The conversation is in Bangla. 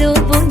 আরও